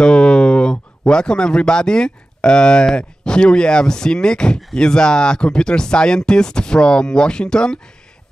So, welcome everybody. Uh, here we have Sinnick. He's a computer scientist from Washington,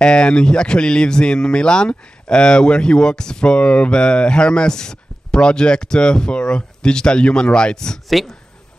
and he actually lives in Milan, uh, where he works for the Hermes project uh, for digital human rights. See?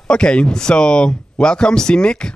Okay, so welcome, Sinnick.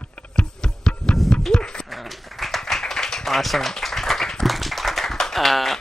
Awesome. Uh,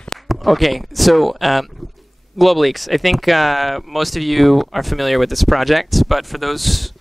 okay, so um, GlobaLeaks. I think uh, most of you are familiar with this project, but for those,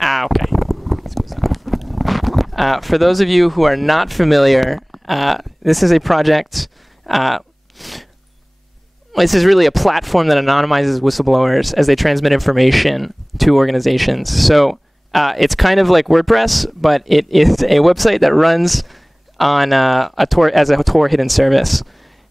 ah, okay. Uh, for those of you who are not familiar, uh, this is a project. Uh, this is really a platform that anonymizes whistleblowers as they transmit information to organizations. So uh, it's kind of like WordPress, but it is a website that runs on uh, a Tor as a Tor hidden service.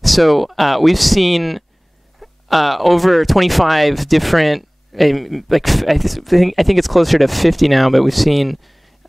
So we've seen uh, over 25 different, like I, th- think I think it's closer to 50 now, but we've seen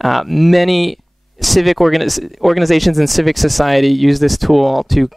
uh, many civic organiz- organizations and civic society use this tool to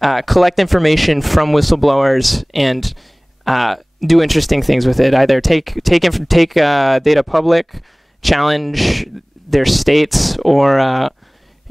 uh, collect information from whistleblowers and uh, do interesting things with it. Either take take inf- take uh, data public, challenge their states, or uh,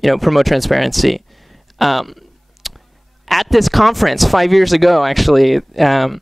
you know promote transparency. Um, at this conference five years ago, actually, um,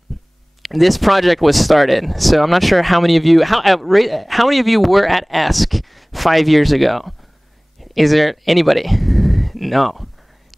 this project was started. So I'm not sure how many of you how uh, how many of you were at ESC five years ago. Is there anybody? No.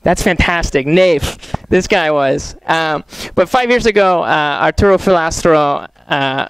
That's fantastic. Nave, this guy was. Um, but five years ago, uh, Arturo Filastro uh,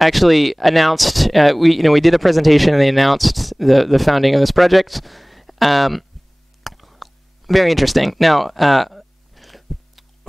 actually announced. Uh, we, you know, we did a presentation and they announced the the founding of this project. Um, very interesting. Now, uh,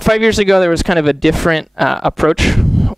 five years ago, there was kind of a different uh, approach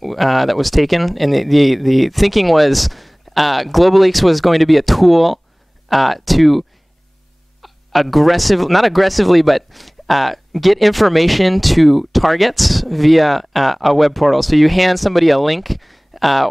uh, that was taken, and the the, the thinking was uh, GlobaLeaks was going to be a tool uh, to aggressive, not aggressively, but uh, get information to targets via uh, a web portal. So you hand somebody a link, and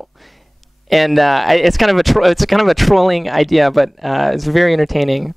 it's kind of a it's kind of a trolling idea, but it's very entertaining.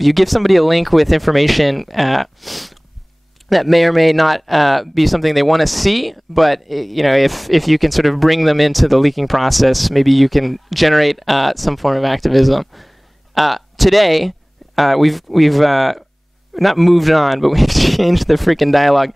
You give somebody a link with information. That may or may not uh, be something they want to see, but you know, if if you can sort of bring them into the leaking process, maybe you can generate uh, some form of activism. Uh, today, uh, we've we've uh, not moved on, but we've changed the freaking dialogue,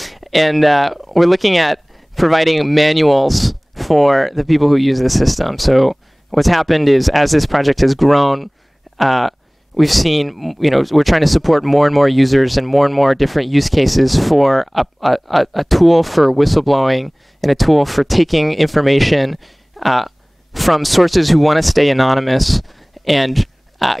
and uh, we're looking at providing manuals for the people who use the system. So what's happened is, as this project has grown, uh, we've seen, you know, we're trying to support more and more users and more and more different use cases for a, a, a- tool for whistleblowing and a tool for taking information uh, from sources who want to stay anonymous and uh,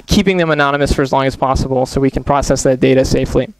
keeping them anonymous for as long as possible so we can process that data safely.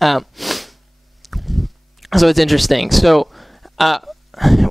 Um, so it's interesting. So uh,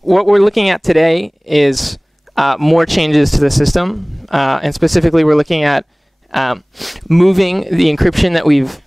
what we're looking at today is uh, more changes to the system, uh, and specifically, we're looking at um, moving the encryption that we've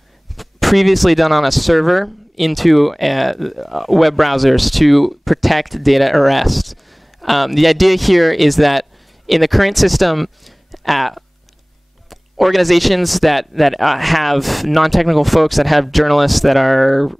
previously done on a server into uh, web browsers to protect data at rest. Um, the idea here is that in the current system, uh, organizations that that uh, have non-technical folks, that have journalists, that are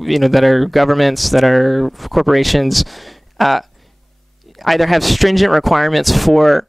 you know that are governments, that are corporations, uh, either have stringent requirements for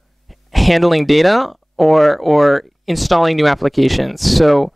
handling data or or installing new applications. So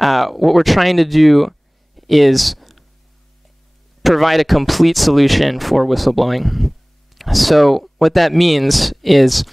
uh, what we're trying to do is provide a complete solution for whistleblowing. So what that means is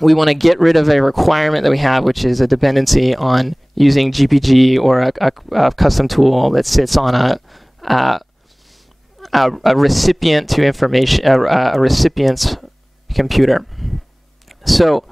we want to get rid of a requirement that we have, which is a dependency on using GPG or a, a, a custom tool that sits on a, a, a recipient to information, a, a recipient's computer. So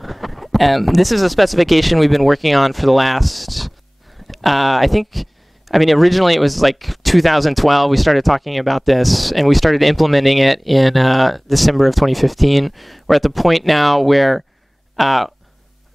um, this is a specification we've been working on for the last, uh, I think, I mean, originally it was like 2012. We started talking about this, and we started implementing it in uh, December of 2015. We're at the point now where uh,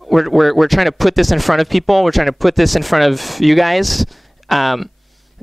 we're, we're, we're trying to put this in front of people. We're trying to put this in front of you guys, um,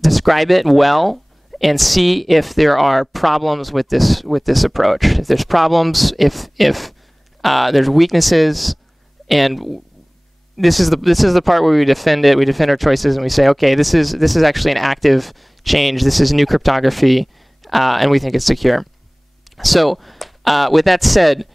describe it well, and see if there are problems with this with this approach. If there's problems, if if uh, there's weaknesses, and this is the this is the part where we defend it. We defend our choices, and we say, okay, this is this is actually an active change. This is new cryptography, uh, and we think it's secure. So, uh, with that said,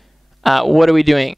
uh, what are we doing?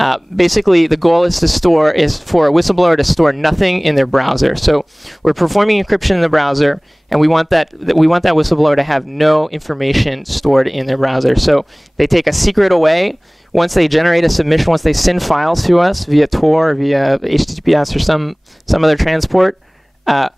Uh, basically, the goal is to store is for a whistleblower to store nothing in their browser. So we're performing encryption in the browser, and we want that we want that whistleblower to have no information stored in their browser. So they take a secret away. Once they generate a submission, once they send files to us via Tor, or via HTTPS, or some some other transport, uh,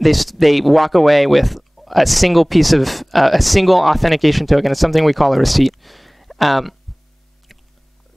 they they walk away with a single piece of uh, a single authentication token. It's something we call a receipt. Um,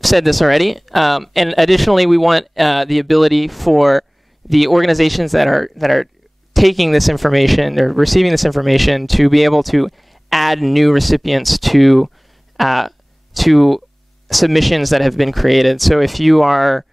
said this already. Um, and additionally, we want uh, the ability for the organizations that are that are taking this information or receiving this information to be able to add new recipients to uh, to submissions that have been created. So if you are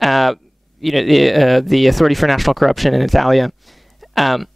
uh, you know the, uh, the Authority for National Corruption in Italia. Um,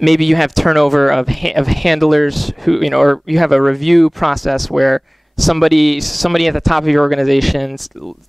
maybe you have turnover of, ha- of handlers who you know, or you have a review process where somebody somebody at the top of your organization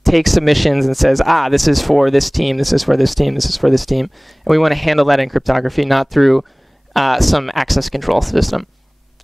takes submissions and says, ah, this is for this team, this is for this team, this is for this team, and we want to handle that in cryptography, not through uh, some access control system.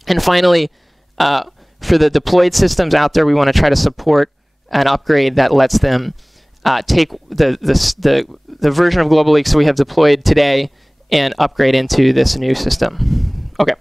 And finally, uh, for the deployed systems out there, we want to try to support an upgrade that lets them uh, take the, the, the, the version of GlobaLeaks we have deployed today and upgrade into this new system. Okay.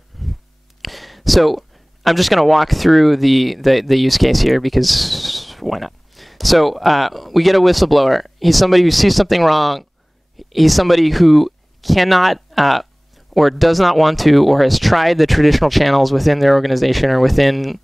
So I'm just going to walk through the, the, the, use case here because why not? So uh, we get a whistleblower. He's somebody who sees something wrong. He's somebody who cannot uh, or does not want to or has tried the traditional channels within their organization or within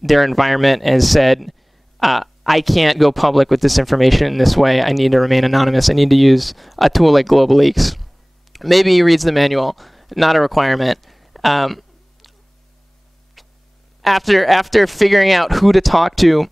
their environment and said, uh, I can't go public with this information in this way. I need to remain anonymous. I need to use a tool like GlobaLeaks. Maybe he reads the manual, not a requirement. Um, after after figuring out who to talk to,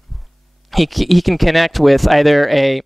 he he can connect with either a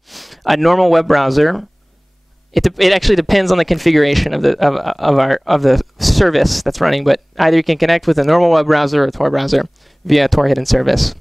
a normal web browser. It, it actually depends on the configuration of the of, of our of the service that's running, but either you can connect with a normal web browser or Tor browser via Tor hidden service.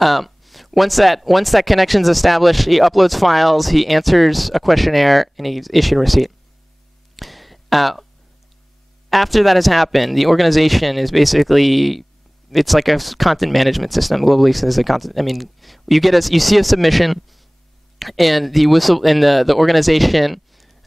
Um, once that once that connection's established, he uploads files, he answers a questionnaire, and he's issued a receipt. Uh, after that has happened, the organization is basically it's like a content management system. GlobaLeaks is a content. I mean, you get a you see a submission, and the whistle and the the organization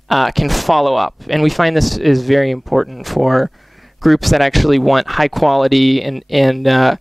uh, can follow up, and we find this is very important for groups that actually want high quality and and uh,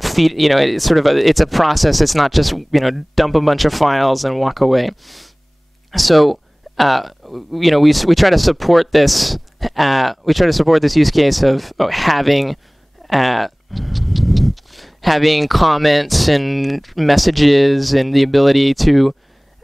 feed. You know, it's sort of a it's a process. It's not just you know dump a bunch of files and walk away. So. Uh, you know, we we try to support this. Uh, we try to support this use case of, of having uh, having comments and messages and the ability to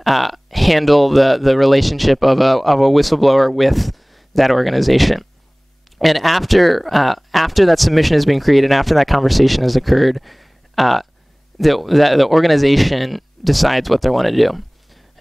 uh, handle the, the relationship of a, of a whistleblower with that organization. And after, uh, after that submission has been created, after that conversation has occurred, uh, the, the, the, organization decides what they want to do.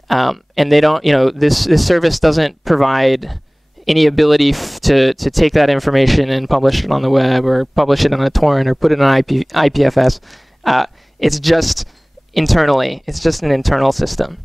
Um, and they don't, you know, this, this service doesn't provide any ability f- to, to take that information and publish it on the web or publish it on a torrent or put it on IP, IPFS. Uh, it's just internally. It's just an internal system.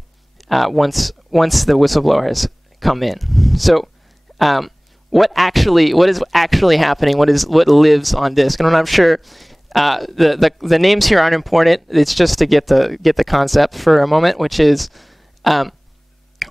Uh, once once the whistleblower has come in. So, um, what actually what is actually happening? What is what lives on disk? And I'm sure uh, the, the the names here aren't important. It's just to get the get the concept for a moment, which is um,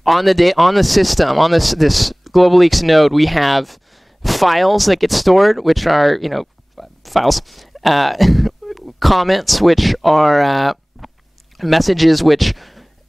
on the da- on the system on this this GlobaLeaks node, we have files that get stored, which are you know files, uh, comments, which are uh, messages, which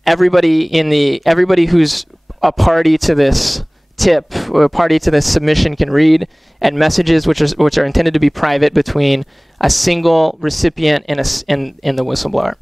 everybody in the everybody who's a party to this tip or a party to this submission can read, and messages which are which are intended to be private between a single recipient and a and, and the whistleblower.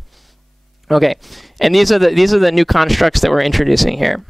Okay, and these are the these are the new constructs that we're introducing here.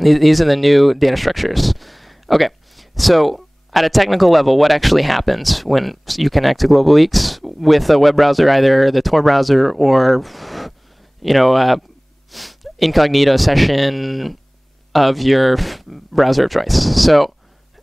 These are the new data structures. Okay, so at a technical level, what actually happens when you connect to GlobaLeaks with a web browser, either the Tor browser or, you know, uh, incognito session of your browser of choice. So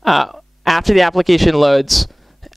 uh, after the application loads,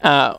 uh,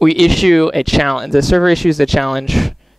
we issue a challenge. The server issues the challenge,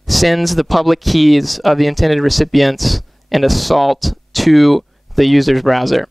sends the public keys of the intended recipients and a salt to the user's browser.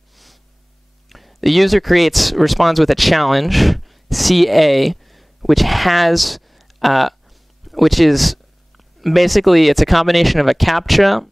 The user creates responds with a challenge, CA, which has, uh, which is basically it's a combination of a captcha.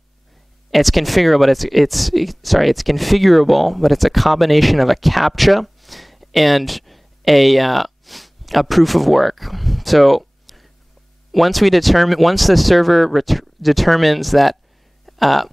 It's configurable. but It's it's sorry. It's configurable, but it's a combination of a captcha and a uh, a proof of work. So once we determine, once the server determines that uh,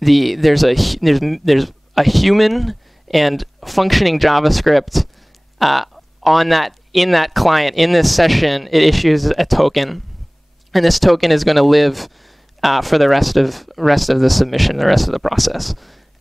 the there's a there's there's a human and functioning JavaScript uh, on that in that client in this session, it issues a token, and this token is going to live uh, for the rest of rest of the submission, the rest of the process,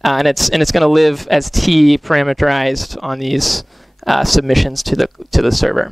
uh, and it's and it's going to live as t parameterized on these uh, submissions to the to the server.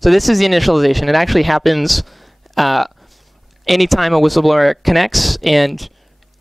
So this is the initialization. It actually happens uh, anytime a whistleblower connects, and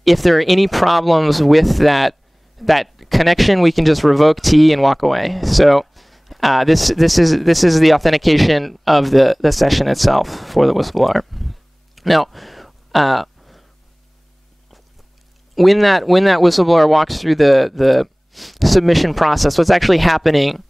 if there are any problems with that that connection, we can just revoke T and walk away. So uh, this this is this is the authentication of the the session itself for the whistleblower. Now. Uh, when that when that whistleblower walks through the the submission process, what's actually happening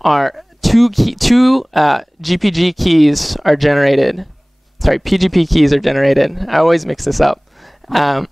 are two key, two uh, GPG keys are generated. Sorry, PGP keys are generated. I always mix this up. Um,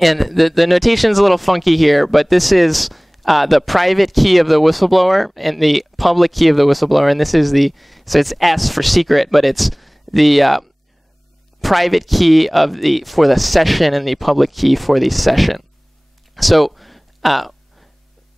and the, the notation is a little funky here, but this is uh, the private key of the whistleblower and the public key of the whistleblower. And this is the, so it's S for secret, but it's the uh, private key of the, for the session and the public key for the session. So uh,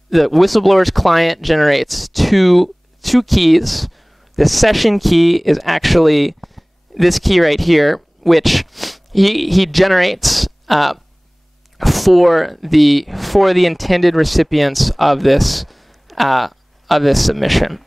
the whistleblower's client generates two two keys. The session key is actually this key right here, which he he generates uh, for the for the intended recipients of this uh, of this submission.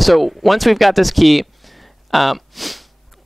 So once we've got this key, um,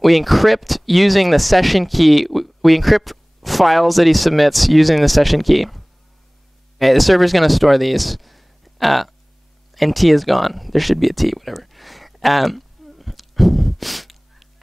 we encrypt using the session key. We encrypt files that he submits using the session key. Okay, the server is going to store these. Uh, and T is gone. There should be a T, whatever. Um,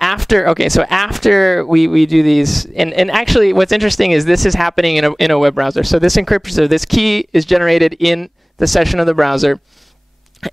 after, okay, so after we, we do these, and, and actually what's interesting is this is happening in a, in a web browser. So this encryption, so this key is generated in the session of the browser.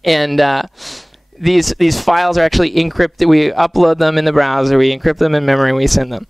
And uh, these, these files are actually encrypted. We upload them in the browser, we encrypt them in memory, and we send them.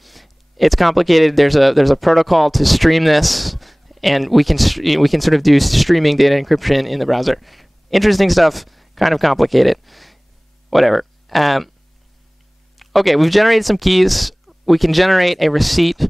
It's complicated. There's a, there's a protocol to stream this and we can we can sort of do streaming data encryption in the browser. Interesting stuff, kind of complicated. Whatever. Um, okay, we've generated some keys. We can generate a receipt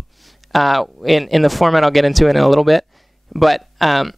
uh, in in the format I'll get into in a little bit, but um,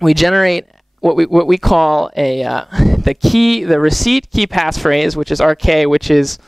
we generate what we what we call a uh, the key the receipt key passphrase, which is RK, which is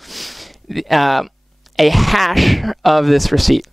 uh, a hash of this receipt.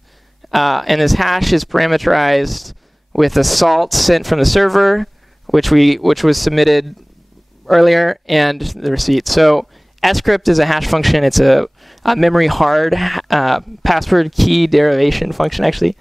Uh, and this hash is parameterized with a salt sent from the server, which we which was submitted earlier, and the receipt. So scrypt is a hash function. It's a, a memory hard uh, password key derivation function, actually,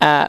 uh,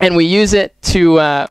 and we use it to uh,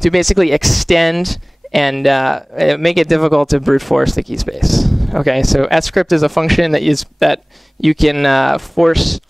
to basically extend and uh, make it difficult to brute force the key space. Okay, so scrypt is a function that is that you can uh, force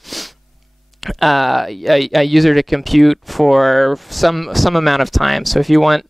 uh, a, a, user to compute for some some amount of time. So if you want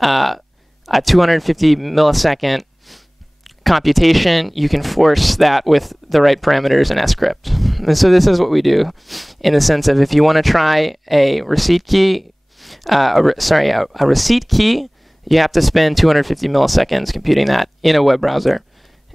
uh, a 250 millisecond computation, you can force that with the right parameters in scrypt. And so this is what we do, in the sense of if you want to try a receipt key, uh, a re- sorry, a, a receipt key, you have to spend 250 milliseconds computing that in a web browser.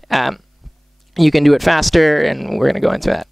Um, you can do it faster, and we're going to go into that.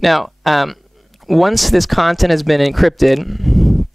Now, um, once this content has been encrypted,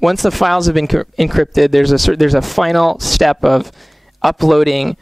once the files have been encrypted, there's a there's a final step of uploading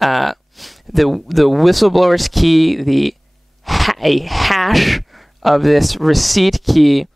uh, the the whistleblower's key, the ha- a hash of this receipt key,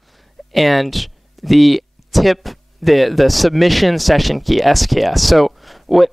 and the tip the the submission session key SKS. So what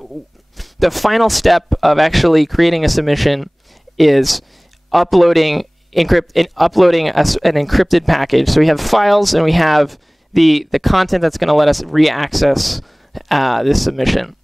the final step of actually creating a submission is uploading encrypt in uploading a, an encrypted package. So we have files and we have the the content that's going to let us re-access uh, this submission.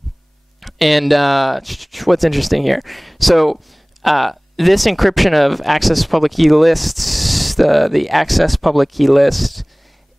And uh, what's interesting here? So uh, this encryption of access public key lists, the the access public key list,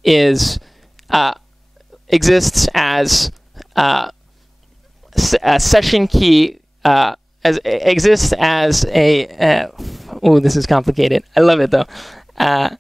is uh, exists as uh, a session key uh, as exists as a. Oh, this is complicated. I love it though. Uh,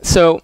so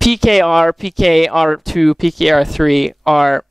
PKR, PKR2, PKR3 are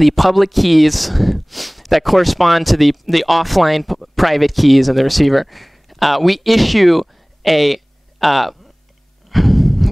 the public keys that correspond to the, the offline private keys of the receiver. Uh, we issue a uh,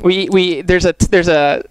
we we there's a there's a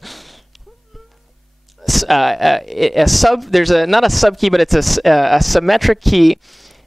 uh, a, a, sub there's a not a sub key but it's a, a, a symmetric key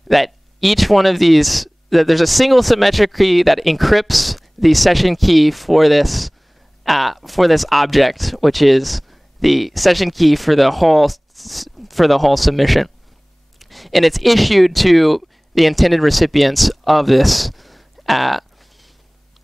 that each one of these that there's a single symmetric key that encrypts the session key for this uh, for this object which is the session key for the whole for the whole submission and it's issued to the intended recipients of this uh,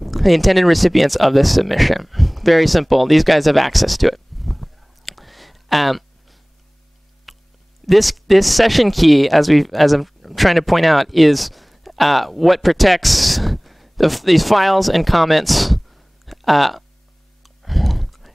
the intended recipients of this submission. Very simple. These guys have access to it. Um, this this session key, as we as I'm trying to point out, is uh, what protects the, these files and comments. Uh,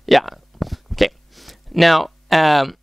yeah. Okay. Now. Um,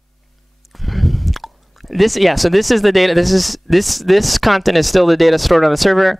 this yeah so this is the data this is this this content is still the data stored on the server.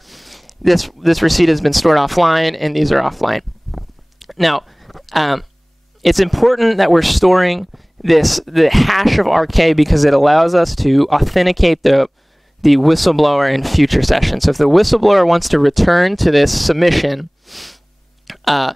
This this receipt has been stored offline and these are offline. Now um, it's important that we're storing this the hash of rk because it allows us to authenticate the the whistleblower in future sessions. So if the whistleblower wants to return to this submission uh,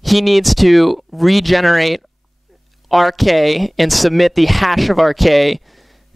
he needs to regenerate rk and submit the hash of rk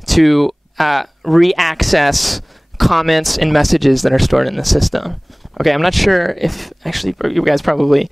to uh, re-access comments and messages that are stored in the system. Okay, I'm not sure if actually you guys probably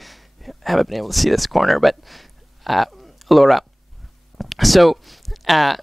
haven't been able to see this corner, but uh, Laura. So, uh,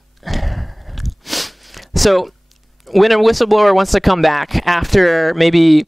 so when a whistleblower wants to come back after maybe,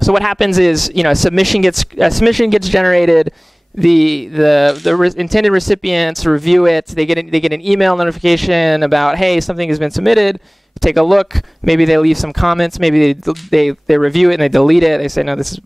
so what happens is you know a submission gets a submission gets generated the the the re- intended recipients review it. They get an, they get an email notification about hey something has been submitted. Take a look. Maybe they leave some comments. Maybe they they they review it and they delete it. They say no this is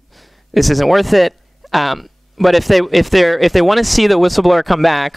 this isn't worth it. Um, but if they if they're if they want to see the whistleblower come back,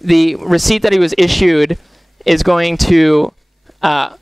the receipt that he was issued is going to uh,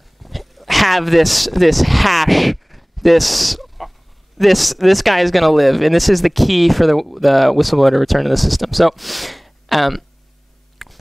have this this hash this this this guy is going to live, and this is the key for the the whistleblower to return to the system. So, um,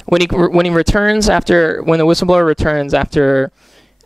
when he when he returns after when the whistleblower returns after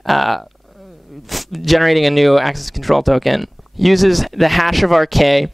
uh, generating a new access control token, uses the hash of RK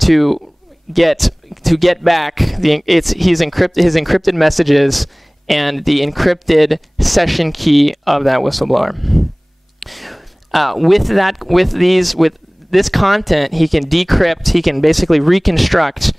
to get to get back the it's he's encrypted his encrypted messages and the encrypted session key of that whistleblower. Uh, with that, with these, with this content, he can decrypt, he can basically reconstruct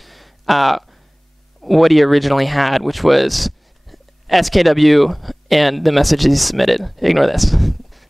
uh, what he originally had, which was SKW and the message he submitted. Ignore this.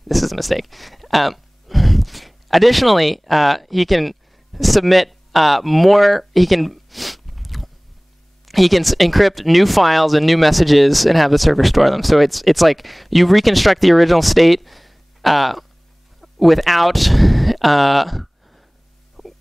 This is a mistake. Um, additionally, uh, he can submit uh, more, he can he can encrypt new files and new messages and have the server store them. So it's it's like you reconstruct the original state uh, without uh,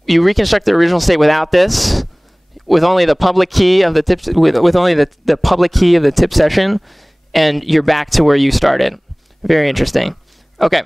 you reconstruct the original state without this, with only the public key of the tip, with, with only the, the public key of the tip session, and you're back to where you started. Very interesting. Okay,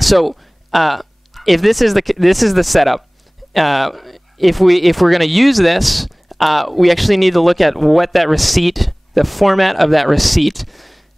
so uh, if this is the this is the setup, uh, if we if we're going to use this, uh, we actually need to look at what that receipt, the format of that receipt,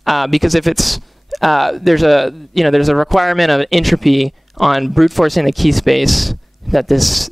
uh, because if it's uh, there's a you know there's a requirement of entropy on brute forcing the key space that this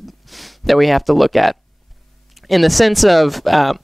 that we have to look at. In the sense of uh,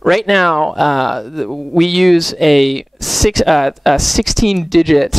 right now uh, we use a six uh, a 16 digit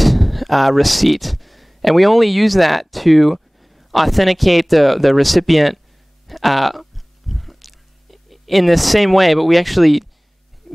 uh, receipt. And we only use that to authenticate the the recipient uh, in the same way but we actually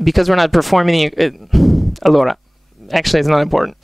because we're not performing the uh, Alora actually it's not important.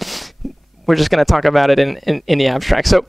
We're just going to talk about it in, in, in the abstract. So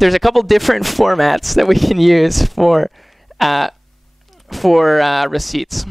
there's a couple different formats that we can use for uh, for uh, receipts.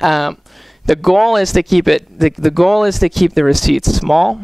Um, the goal is to keep it. The, the goal is to keep the receipts small,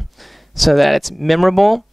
so that it's memorable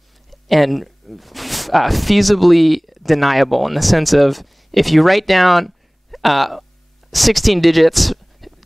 and f- uh, feasibly deniable in the sense of if you write down uh, 16 digits,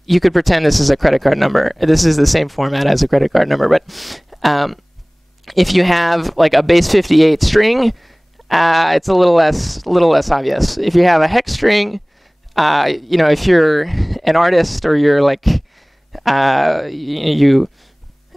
you could pretend this is a credit card number. This is the same format as a credit card number, but um, if you have like a base 58 string, uh, it's a little less little less obvious. If you have a hex string, uh, you know, if you're an artist or you're like uh, you,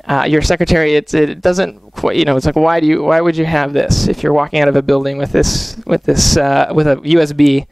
uh, your secretary, it's, it doesn't quite, you know, it's like why do you why would you have this if you're walking out of a building with this with this uh, with a USB?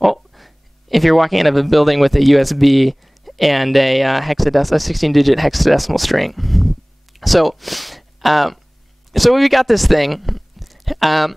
Well, if you're walking out of a building with a USB and a uh, hexadecimal, a 16-digit hexadecimal string, so um, so we've got this thing. Um,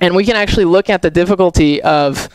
and we can actually look at the difficulty of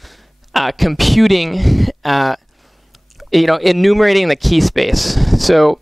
uh, computing, uh, you know, enumerating the key space. So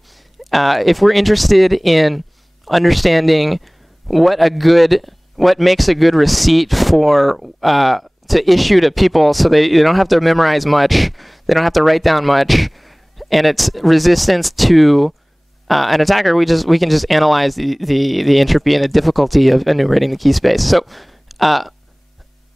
uh, if we're interested in understanding what a good, what makes a good receipt for uh, to issue to people, so they, they don't have to memorize much, they don't have to write down much, and it's resistance to uh, an attacker, we just we can just analyze the, the, the entropy and the difficulty of enumerating the key space. So uh,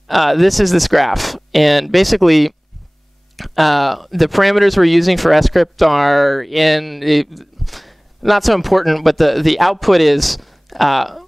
uh, this is this graph, and basically uh, the parameters we're using for scrypt are in not so important, but the the output is uh,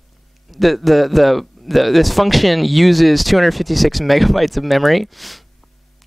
the, the the the this function uses 256 megabytes of memory.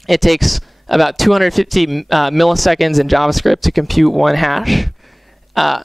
It takes about 250 uh, milliseconds in JavaScript to compute one hash. Uh,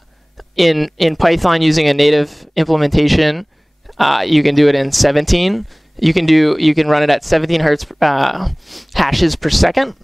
in in Python, using a native implementation, uh, you can do it in 17 you can do you can run it at 17 hertz uh, hashes per second.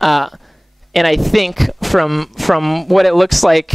Uh, and I think from from what it looks like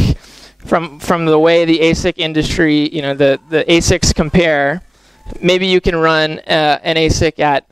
from from the way the ASIC industry, you know, the the ASICs compare, maybe you can run uh, an ASIC at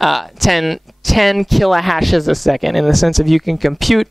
uh, 10 10 kilohashes a second in the sense of you can compute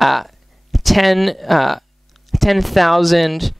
uh, 10 uh, 10,000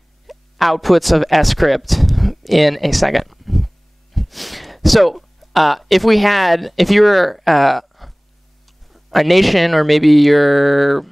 outputs of scrypt in a second. So uh, if we had, if you were uh, a nation, or maybe you're,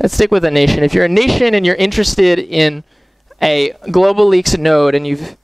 let's stick with a nation. If you're a nation and you're interested in a GlobaLeaks node, and you've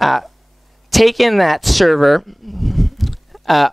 uh, taken that server, uh,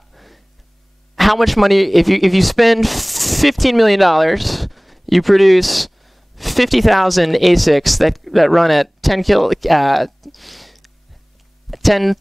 how much money? If you if you spend fifteen million dollars, you produce fifty thousand ASICs that that run at ten kilo. Uh, 10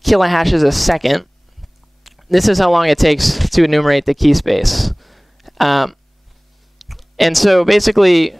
kilohashes a second. This is how long it takes to enumerate the key space. Um, and so basically,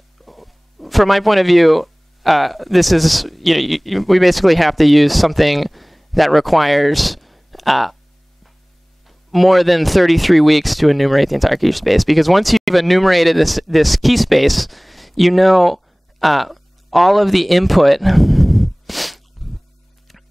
from my point of view, uh, this is, you know, you, you, we basically have to use something that requires uh, more than 33 weeks to enumerate the entire key space. Because once you've enumerated this, this key space, you know uh, all of the input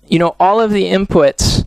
you know, all of the inputs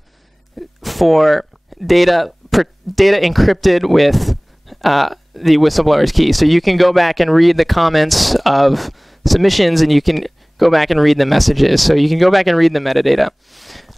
for data per, data encrypted with uh, the whistleblower's key. So you can go back and read the comments of submissions, and you can go back and read the messages. So you can go back and read the metadata.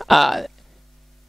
Uh,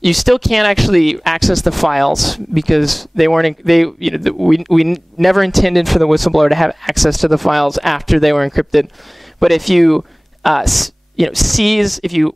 you still can't actually access the files because they weren't. They you know we we never intended for the whistleblower to have access to the files after they were encrypted. But if you uh, you know seize if you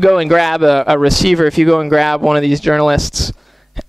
go and grab a, a, receiver, if you go and grab one of these journalists,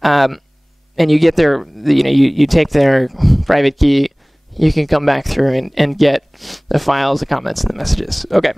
um, and you get their, you know, you, you take their private key, you can come back through and, and get the files, the comments, and the messages. Okay.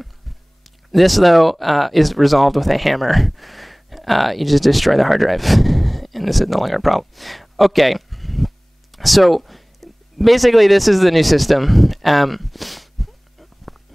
This, though, uh, is resolved with a hammer. Uh, you just destroy the hard drive, and this is no longer a problem. Okay. So, basically, this is the new system. Um,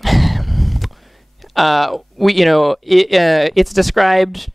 uh, we you know it, uh, it's described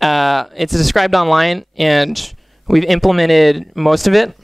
uh, it's described online and we've implemented most of it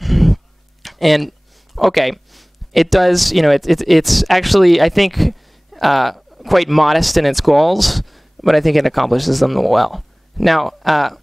and okay it does you know it, it it's actually I think uh, quite modest in its goals but I think it accomplishes them well now uh,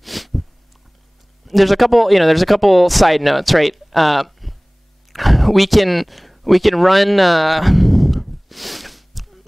there's a couple you know there's a couple side notes right uh, we can we can run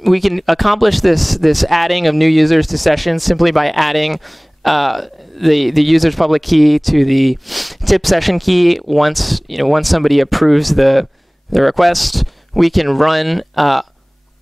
we can accomplish this this adding of new users to sessions simply by adding uh, the the user's public key to the tip session key. Once you know once somebody approves the the request, we can run uh,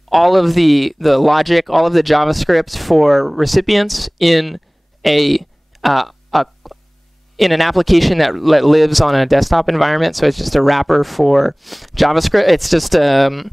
all of the the logic, all of the JavaScript for recipients in a uh, a in an application that, lives on a desktop environment. So it's just a wrapper for JavaScript. It's just um,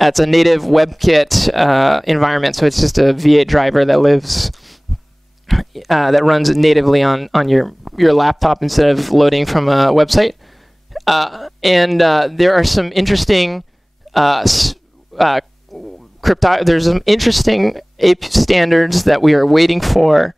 it's a native WebKit uh, environment. So it's just a V8 driver that lives uh, that runs natively on on your your laptop instead of loading from a website. Uh, and uh, there are some interesting uh, uh, crypto. There's some interesting AP standards that we are waiting for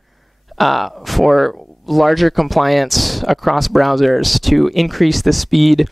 for larger compliance across browsers to increase the speed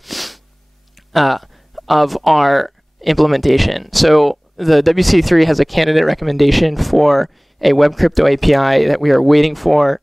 uh, of our implementation. So the WC3 has a candidate recommendation for a web crypto API that we are waiting for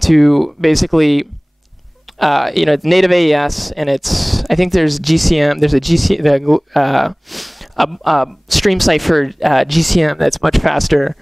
to basically, uh, you know, it's native AES and it's, I think there's GCM, there's a GC, the, uh, a, a stream cipher uh, GCM that's much faster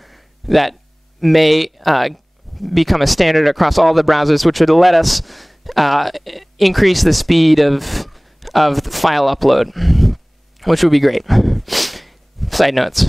that may uh, become a standard across all the browsers, which would let us uh, increase the speed of of file upload, which would be great. Side notes.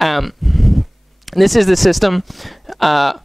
Um, this is the system. Uh,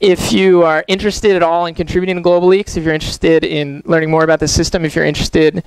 if you are interested at all in contributing to GlobaLeaks, if you're interested in learning more about the system, if you're interested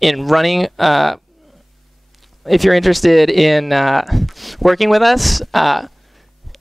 in running, uh, if you're interested in uh, working with us, uh,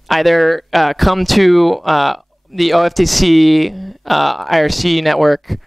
either uh, come to uh, the OFTC uh, IRC network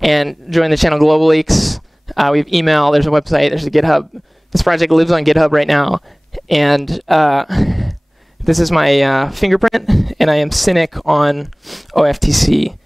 and join the channel GlobaLeaks. Uh, we have email, there's a website, there's a GitHub. This project lives on GitHub right now. And uh, this is my uh, fingerprint, and I am Sinnick on OFTC.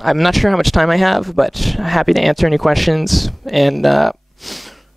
I'm not sure how much time I have, but happy to answer any questions. And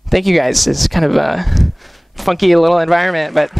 thank you guys. It's kind of a funky little environment, but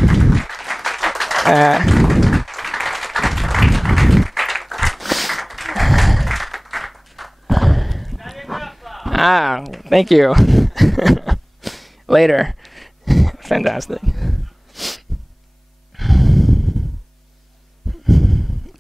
uh, ah, thank you. Later. Fantastic.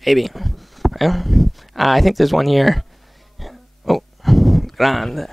Maybe. uh, I think there's one here. Oh, grand.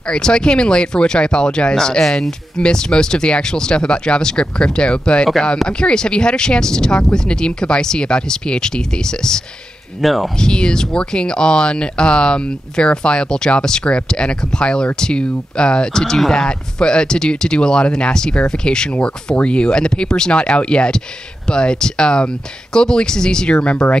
All right, so I came in late, for which I apologize, and missed most of the actual stuff about JavaScript crypto. But Okay. um, I'm curious, have you had a chance to talk with Nadim Kobeissi about his PhD thesis? No. He is working on um, verifiable JavaScript and a compiler to uh, to do that f- uh, to do to do a lot of the nasty verification work for you. And the paper's not out yet, but um, GlobaLeaks is easy to remember. I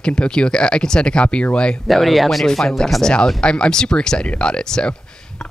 can poke you. A, I can send a copy your way That would be uh, when it finally comes out. I'm I'm super excited about it. So.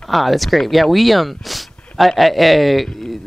Ah, that's great. Yeah, we um, I, I,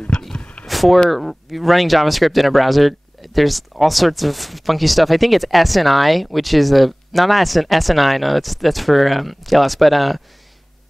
for running JavaScript in a browser, there's all sorts of funky stuff. I think it's SNI, which is a not SN, SNI. No, that's that's for um, TLS. But uh,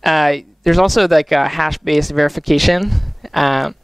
uh, there's also like a hash-based verification um,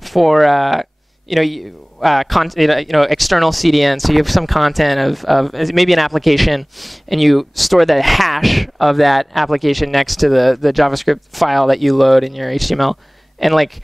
for uh, you know you, uh, con- you know, external CDN. So you have some content of, of maybe an application, and you store the hash of that application next to the the JavaScript file that you load in your HTML, and like.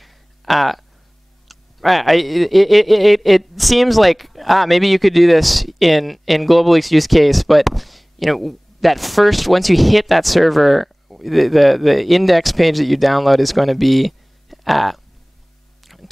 Uh, I, it, it, it, it seems like ah, maybe you could do this in in GlobaLeaks use case, but you know that first once you hit that server, the the, the index page that you download is going to be uh,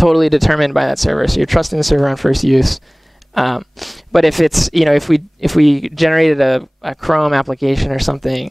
totally determined by that server. So you're trusting the server on first use. Um, but if it's you know if we if we generated a, a Chrome application or something,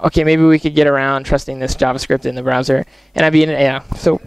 okay, maybe we could get around trusting this JavaScript in the browser. And I'd be in yeah. So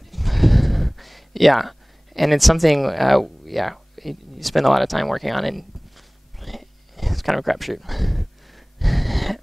yeah, and it's something uh, yeah you spend a lot of time working on, and it's kind of a crapshoot.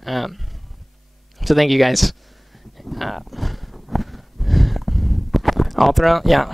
Um, so thank you guys. Uh, all throughout, yeah.